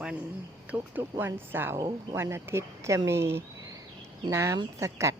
วันทุกทุกๆวันเสาร์วันอาทิตย์จะมีน้ำสกัด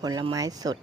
ผลไม้สด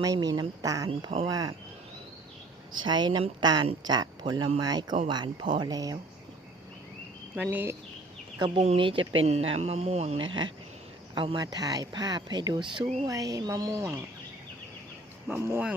ไม่มีน้ำตาล เพราะว่าใช้น้ำตาลจากผลไม้ก็หวานพอแล้ว วันนี้กระบุงนี้จะเป็นน้ำมะม่วงนะคะ เอามาถ่ายภาพให้ดูสวยมะม่วง มะม่วง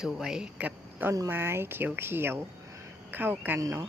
สวยๆ กับต้นไม้เขียวๆ เข้ากันเนาะ